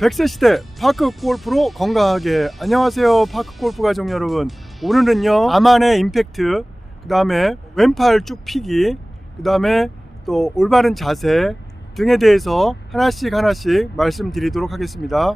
100세 시대 파크 골프로 건강하게. 안녕하세요 파크 골프 가족 여러분. 오늘은요 아만의 임팩트 그 다음에 왼팔 쭉 피기 그 다음에 또 올바른 자세 등에 대해서 하나씩 하나씩 말씀드리도록 하겠습니다.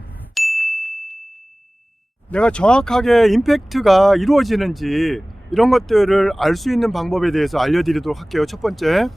내가 정확하게 임팩트가 이루어지는지 이런 것들을 알 수 있는 방법에 대해서 알려드리도록 할게요. 첫 번째.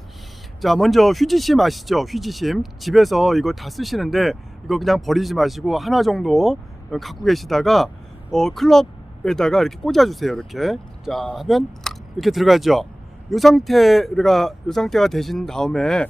자 먼저 휴지심 아시죠? 휴지심. 집에서 이거 다 쓰시는데 이거 그냥 버리지 마시고 하나 정도 갖고 계시다가 어, 클럽에다가 이렇게 꽂아주세요 이렇게. 자 하면 이렇게 들어가죠. 이 상태가 이 상태가 되신 다음에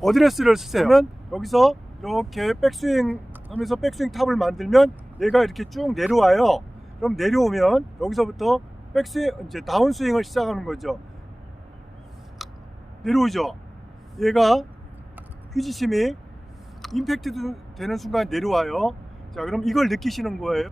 어드레스를 쓰세요 그러면 여기서 이렇게 백스윙 하면서 백스윙 탑을 만들면 얘가 이렇게 쭉 내려와요. 그럼 내려오면 여기서부터 백스윙 이제 다운스윙을 시작하는 거죠. 내려오죠. 얘가 휴지심이 임팩트 되는 순간 내려와요. 자, 그럼 이걸 느끼시는 거예요.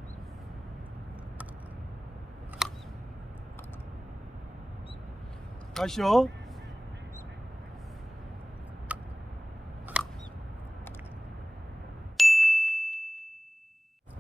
다시요.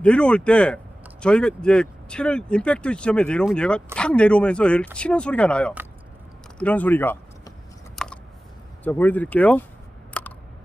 내려올 때 저희가 이제 채를 임팩트 지점에 내려오면 얘가 탁 내려오면서 얘를 치는 소리가 나요. 이런 소리가. 자, 보여드릴게요.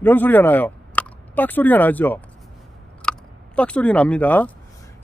이런 소리가 나요. 딱 소리가 나죠. 딱 소리 납니다.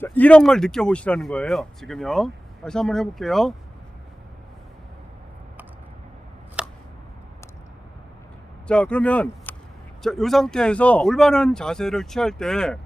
자, 이런 걸 느껴보시라는 거예요. 지금요. 다시 한번 해볼게요. 자, 그러면 자, 이 상태에서 올바른 자세를 취할 때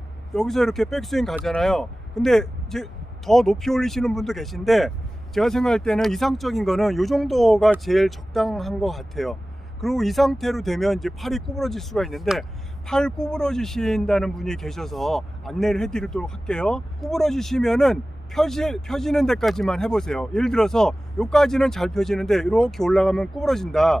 여기서 이렇게 백스윙 가잖아요. 근데 이제 더 높이 올리시는 분도 계신데 제가 생각할 때는 이상적인 거는 이 정도가 제일 적당한 것 같아요. 그리고 이 상태로 되면 이제 팔이 구부러질 수가 있는데 팔 구부러지신다는 분이 계셔서 안내를 해드리도록 할게요. 구부러지시면은 펴지, 펴지는 데까지만 해보세요. 예를 들어서 요까지는 잘 펴지는데 이렇게 올라가면 구부러진다.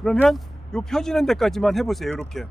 그러면 요 펴지는 데까지만 해보세요. 이렇게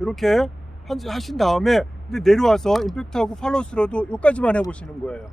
이렇게 하신 다음에 근데 내려와서 임팩트하고 팔로스로도 요까지만 해보시는 거예요.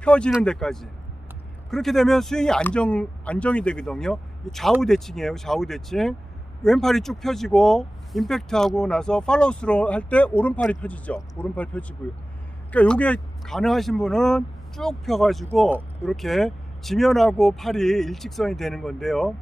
펴지는 데까지. 그렇게 되면 스윙이 안정 안정이 되거든요. 좌우 대칭이에요. 좌우 대칭. 왼팔이 쭉 펴지고 임팩트 하고 나서 팔로우스로 할 때 오른팔이 펴지죠. 오른팔 펴지고요. 그러니까 요게 가능하신 분은 쭉 펴가지고 이렇게 지면하고 팔이 일직선이 되는 건데요.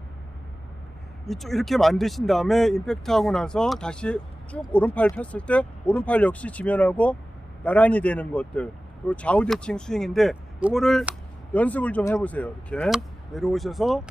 이쪽 이렇게 만드신 다음에 임팩트 하고 나서 다시 쭉 오른팔 폈을 때 오른팔 역시 지면하고 나란히 되는 것들. 요 좌우 대칭 스윙인데 요거를 연습을 좀 해보세요. 이렇게 내려오셔서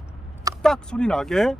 딱 소리 나게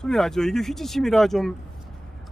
소리 나죠. 이게 휘지심이라 좀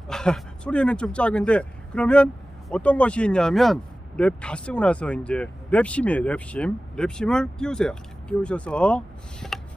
소리는 좀 작은데 그러면 어떤 것이 있냐면 랩 다 쓰고 나서 이제 랩심이에요. 랩심. 랩심을 끼우세요. 끼우셔서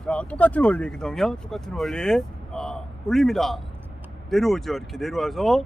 자, 똑같은 원리거든요. 똑같은 원리. 아, 올립니다. 내려오죠. 이렇게 내려와서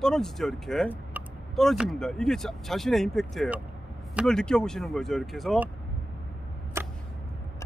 떨어지죠. 이렇게 떨어집니다. 이게 자, 자신의 임팩트예요. 이걸 느껴보시는 거죠. 이렇게 해서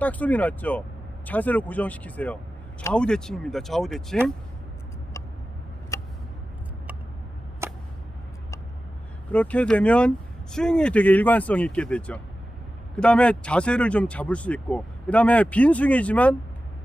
딱 소리 났죠. 자세를 고정시키세요. 좌우 대칭입니다. 좌우 대칭. 그렇게 되면 스윙이 되게 일관성이 있게 되죠. 그 다음에 자세를 좀 잡을 수 있고, 그 다음에 빈 스윙이지만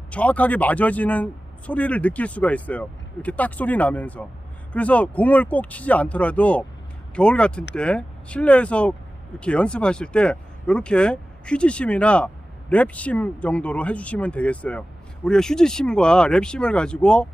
정확하게 맞아지는 소리를 느낄 수가 있어요. 이렇게 딱 소리 나면서. 그래서 공을 꼭 치지 않더라도 겨울 같은 때 실내에서 이렇게 연습하실 때 이렇게 휴지심이나 랩심 정도로 해주시면 되겠어요. 우리가 휴지심과 랩심을 가지고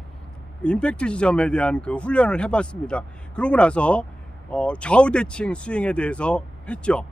임팩트 지점에 대한 그 훈련을 해봤습니다. 그러고 나서 어, 좌우 대칭 스윙에 대해서 했죠.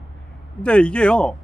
근데 이게요.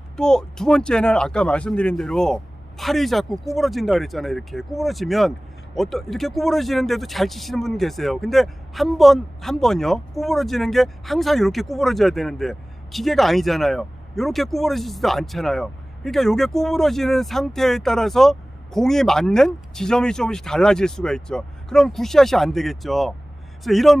또 두 번째는 아까 말씀드린 대로 팔이 자꾸 구부러진다 그랬잖아요. 이렇게 구부러지면 어떤 이렇게 구부러지는데도 잘 치시는 분 계세요. 근데 한 번 한 번요 구부러지는 게 항상 이렇게 구부러져야 되는데 기계가 아니잖아요. 이렇게 구부러지지도 않잖아요. 그러니까 이게 구부러지는 상태에 따라서 공이 맞는 지점이 조금씩 달라질 수가 있죠. 그럼 굿샷이 안 되겠죠. 그래서 이런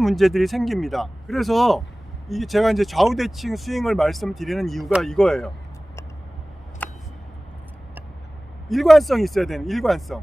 문제들이 생깁니다. 그래서 이 제가 이제 좌우 대칭 스윙을 말씀드리는 이유가 이거예요. 일관성이 있어야 되는 일관성.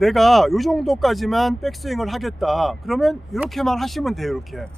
내가 이 정도까지만 백스윙을 하겠다. 그러면 이렇게만 하시면 돼요. 이렇게.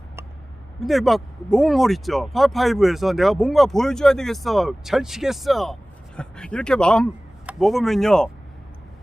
근데 막 롱홀 있죠. 파5에서 내가 뭔가 보여줘야 되겠어. 잘 치겠어. 이렇게 마음 먹으면요.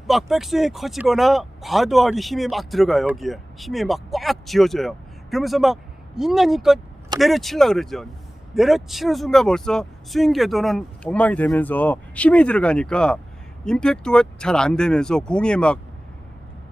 막 백스윙이 커지거나 과도하게 힘이 막 들어가요. 여기에. 힘이 막 꽉 쥐어져요. 그러면서 막 힘껏 내려치려 그러죠. 내려치는 순간 벌써 스윙 궤도는 엉망이 되면서 힘이 들어가니까 임팩트가 잘 안 되면서 공이 막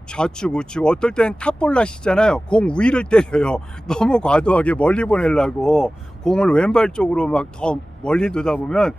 좌측 우측 어떨 땐 탑볼라시잖아요 공 위를 때려요 너무 과도하게 멀리 보내려고 공을 왼발 쪽으로 막 더 멀리 두다 보면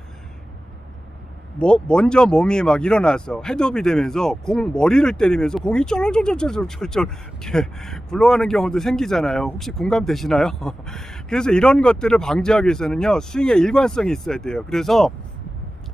뭐 먼저 몸이 막 일어나서 헤드업이 되면서 공 머리를 때리면서 공이 쫄쫄쫄쫄쫄쫄 이렇게 굴러가는 경우도 생기잖아요 혹시 공감 되시나요? 그래서 이런 것들을 방지하기 위해서는요 스윙의 일관성이 있어야 돼요 그래서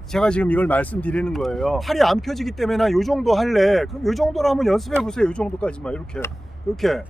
제가 지금 이걸 말씀드리는 거예요. 팔이 안 펴지기 때문에 나요 정도 할래. 그럼 요 정도로 한번 연습해 보세요. 요 정도까지만 이렇게, 이렇게,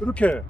이렇게.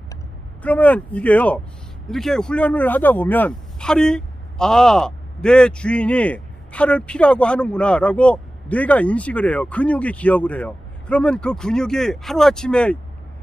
그러면 이게요. 이렇게 훈련을 하다 보면 팔이 아 내 주인이 팔을 피라고 하는구나 라고 뇌가 인식을 해요. 근육이 기억을 해요. 그러면 그 근육이 하루 아침에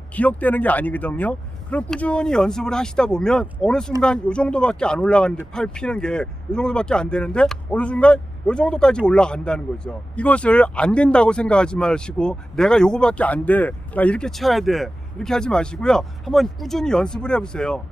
기억되는 게 아니거든요. 그럼 꾸준히 연습을 하시다 보면 어느 순간 요 정도밖에 안 올라가는데 팔 피는 게요 정도밖에 안 되는데 어느 순간 요 정도까지 올라간다는 거죠. 이것을 안 된다고 생각하지 마시고 내가 요거밖에 안 돼. 나 이렇게 쳐야 돼. 이렇게 하지 마시고요. 한번 꾸준히 연습을 해보세요.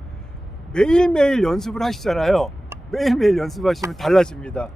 매일매일 연습을 하시잖아요. 매일매일 연습하시면 달라집니다.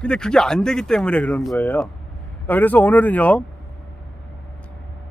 근데 그게 안 되기 때문에 그런 거예요. 자, 그래서 오늘은요.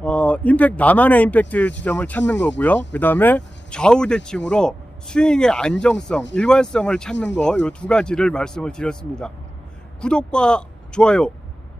어, 임팩 나만의 임팩트 지점을 찾는 거고요. 그 다음에 좌우 대칭으로 스윙의 안정성, 일관성을 찾는 거이두 가지를 말씀을 드렸습니다. 구독과 좋아요,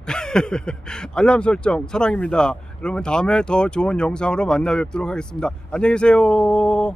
알람 설정 사랑입니다. 여러분 다음에 더 좋은 영상으로 만나 뵙도록 하겠습니다. 안녕히 계세요.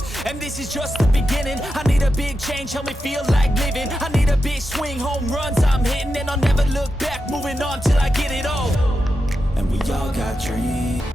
and this is just the beginning. I need a big change, help me feel like living. I need a big swing, home runs I'm hitting, and I'll never look back. Moving on till I get it all. And we all got dreams.